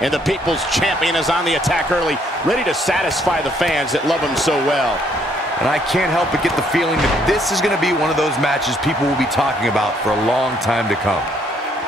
And the people's champion is on the attack early, ready to satisfy the fans that love him so well. And I can't help but get the feeling that this is going to be one of those matches people will be talking about for a long time to come.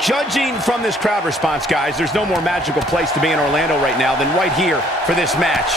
Judging from this crowd response, guys, there's no more magical place to be in Orlando right now than right here for this match.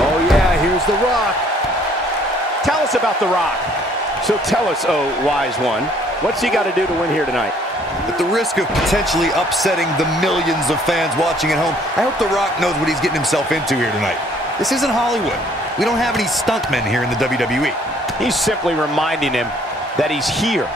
Oh, yeah, here's The Rock. Tell us about The Rock. So tell us, oh, wise one, what's he got to do to win here tonight? At the risk of potentially upsetting the millions of fans watching at home, I hope The Rock knows what he's getting himself into here tonight. This isn't Hollywood. We don't have any stuntmen here in the WWE. He's simply reminding him that he's here,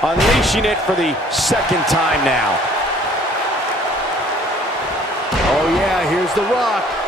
unleashing it for the second time now. Oh, yeah, here's The Rock.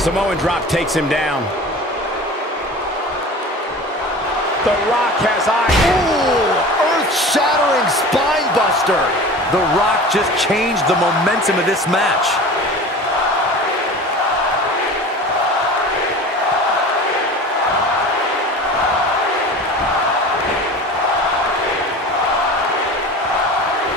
Samoan drop takes him down. The Rock has eyes. Ooh, earth-shattering spine buster. The Rock just changed the momentum of this match.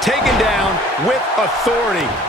Taken down with authority.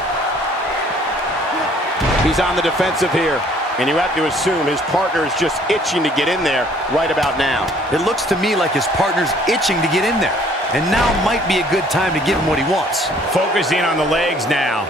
He's on the defensive here. And you have to assume his partner is just itching to get in there right about now. It looks to me like his partner's itching to get in there. And now might be a good time to give him what he wants. Focusing on the legs now.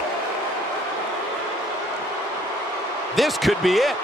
This could be it.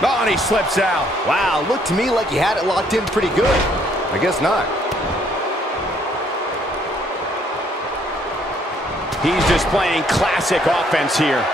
Oh, and he slips out. Wow, looked to me like he had it locked in pretty good. I guess not. He's displaying classic offense here.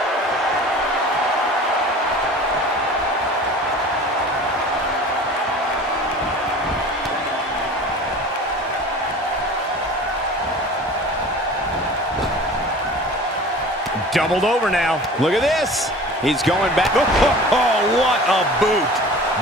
Doubled over now. Look at this. He's going back. Oh, oh, oh, what a boot.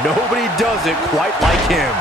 Nobody does it quite like him.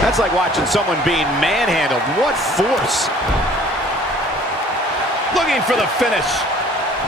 That's like watching someone being manhandled. What force. Looking for the finish.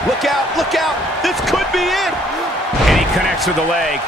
Look out, look out. This could be it. And he connects with the leg.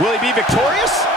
Will he be victorious?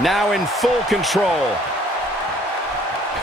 Now in full control.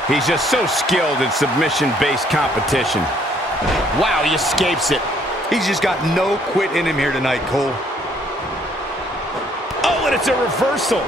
He's just so skilled in submission-based competition. Wow, he escapes it. He's just got no quit in him here tonight, Cole. Oh, and it's a reversal.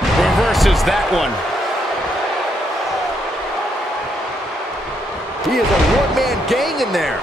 Reverses that one. He is a one-man gang in there.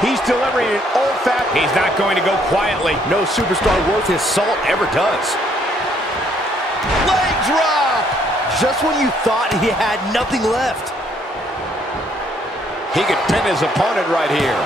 He's delivering an old fat. He's not going to go quietly. No superstar worth his salt ever does. Leg drop! Just when you thought he had nothing left. He could pin his opponent right here.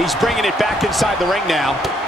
He's bringing it back inside the ring now.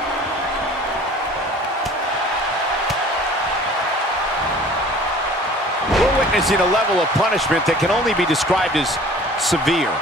Witnessing a level of punishment that can only be described as severe.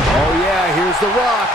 Oh, yeah, here's The Rock.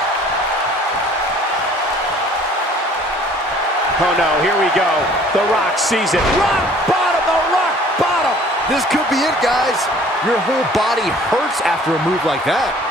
Oh no, here we go. The Rock sees it. Rock bottom, the Rock bottom. This could be it, guys. Your whole body hurts after a move like that.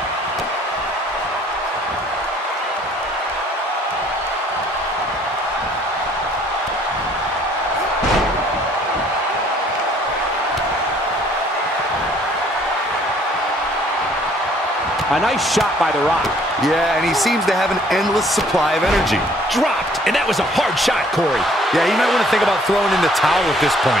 A nice shot by The Rock. Yeah, and he seems to have an endless supply of energy. Dropped, and that was a hard shot, Corey. Yeah, he might want to think about throwing in the towel at this point.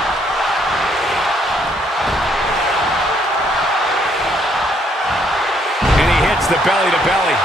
And he hits the belly to belly.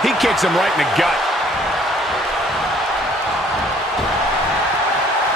He kicks him right in the gut.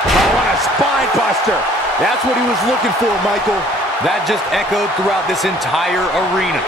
Oh, what a spine buster. That's what he was looking for, Michael. That just echoed throughout this entire arena.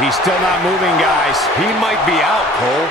He's still not moving, guys. He might be out, Cole.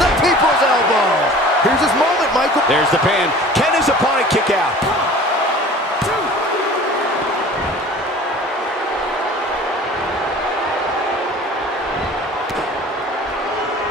The people's elbow. Here's his moment, Michael. There's the pin. Can his opponent kick out?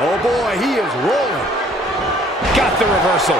Oh boy, he is rolling. Got the reversal.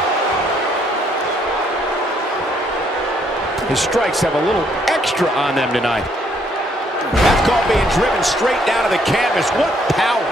His strikes have a little extra on them tonight. That's called being driven straight down to the canvas. What power.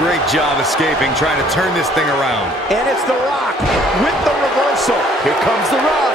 Great job escaping, trying to turn this thing around. And it's The Rock with the reversal. Here comes The Rock.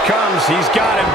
It comes. He's got him.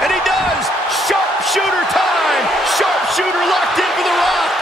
And he does! Sharpshooter time! Sharpshooter locked in for The Rock!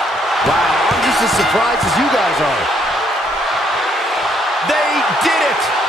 Wow, I'm just as surprised as you guys are. They did it!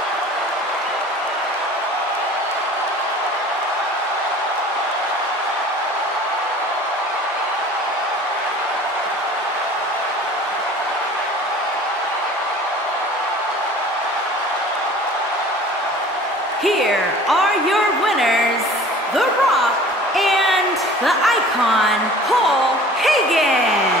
Here are your winners, The Rock and the Icon, Paul Hagen.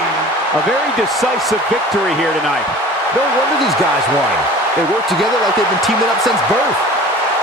A very decisive victory here tonight. No wonder these guys won. They work together like they've been teaming up since birth.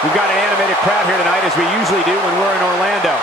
We've got an animated crowd here tonight, as we usually do when we're in Orlando.